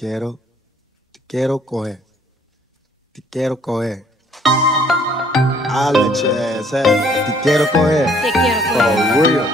quiero, te quiero coger. Te quiero coger. I'll let your ass have it. Te quiero coger. Te quiero coger. For real.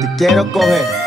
Te quiero coger.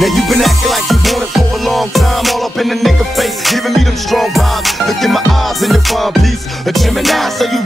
Now you been acting like you want it for a long time, all up in the nigga face, giving me them strong vibes. Look in my eyes and you find peace. A Gemini, so you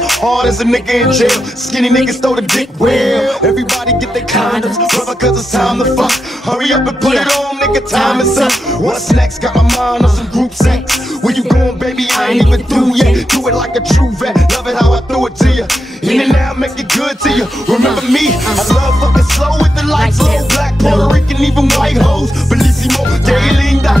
hard as a nigga in jail. Skinny niggas throw the dick well. Everybody get their condoms, brother, cause it's time to fuck. Hurry up and put it on, nigga, time is up. What's next? Got my mind on some group sex. Where you going, baby? I ain't even through yet. Do it like a true vet, love it how I threw it to you. In and out, make it good to you. Remember me, I love fucking slow with the lights low. Black, Puerto Rican, even white hoes. Bellissimo, que linda,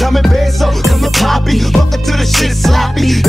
dame beso, come to poppy. Fuck it till the shit is sloppy.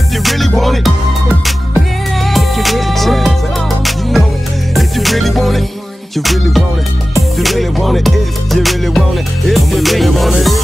If you really want it.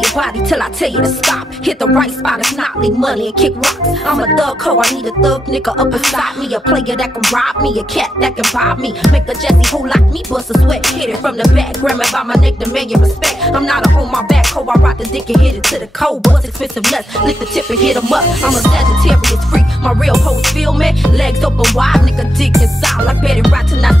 Body till I tell you to stop. Hit the right spot, it's not leave money and kick rocks. I'm a thug hoe, I need a thug nigga up beside me. A player that can rob me, a cat that can bob me. Make the Jesse who like me bust a sweat. Hit it from the back, grab me by my neck, demand your respect. I'm not a on my back hoe, I rock the dick and hit it to the cold. What's expensive nuts? Lick the tip and hit 'em up. I'm a Sagittarius freak, my real hoes feel me. Legs open wide, nigga dick inside like Betty Rotten. Not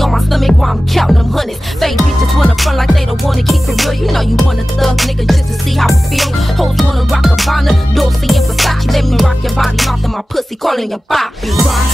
on my stomach while I'm counting them hundreds. Fake bitches wanna front like they don't wanna keep it real. You know you wanna thug nigga just to see how it feel. Hoes wanna rock a bonnet, Dorsey and Versace. Let me rock your body, mouth and my pussy, calling your poppy. Rock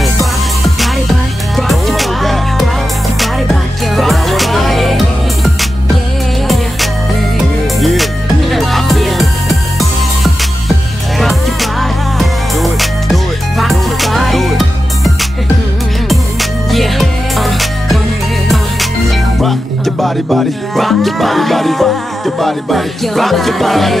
Rock your body, body. Rock your body, body. Rock your body, body. Rock your body.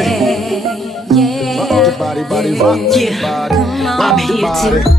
Rock your body, body. Rock your body. I'm Rock your here body. too.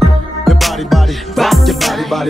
Your body, body. Rock Rock your body, body.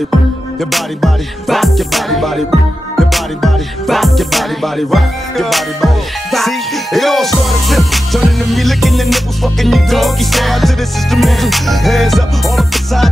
Your body, body. Rock your body, body. Your body, body. Rock your body, body. Rock your body, body. See, it all started simple. Turning to me, licking your nipples, fucking your doggy style to this instrumental. Hands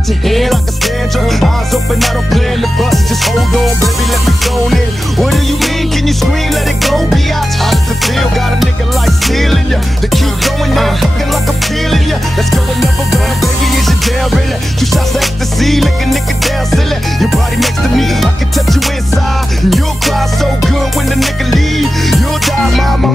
beside your head like a stanza. Eyes open, I don't plan to bust. Just hold on, baby, let me zone in. What do you mean? Can you scream? Let it go, be out. How does it feel? Got a nigga like stealing ya. To keep going now, fucking like I'm feeling ya. Let's go another round, baby. Is you down, really? Two shots of ecstasy, lick a nigga down, silly. Your body next to me, I can touch you inside. You'll cry so good when the nigga leave.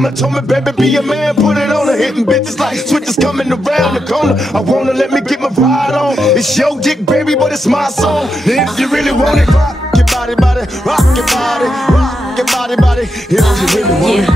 Mama told me, baby, be a man, put it on her. Hitting bitches like switches coming around the corner. I wanna let me get my ride on. It's your dick, baby, but it's my song. And if you really want it, rock your body, body, rock your body, rock your body, body. If you really want it,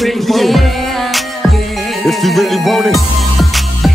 pretty yeah, If you really want it,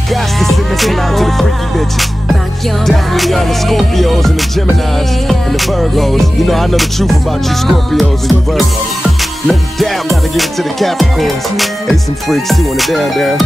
got to send this one out to the freaky bitches. your Definitely all the Scorpios and the Geminis and the Virgos. You know, I know the truth about you Scorpios and you Virgos. No doubt, gotta give it to the Capricorns. They some freaks too on the down down.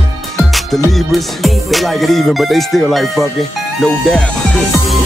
The Libras, they like it even, but they still like fucking. No doubt.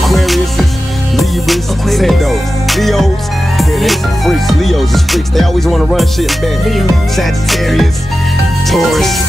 Aquariuses, Libras, Sandos, Leos. Yeah, they some freaks. Leos is freaks. They always wanna run shit in bed. Sagittarius, Taurus,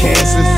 Cancers.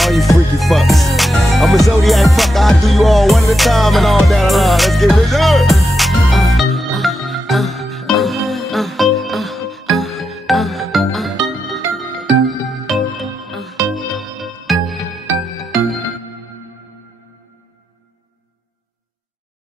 All you freaky fucks. I'm a zodiac fucker. I do you all one at a time and all down the line. Let's get rid of it.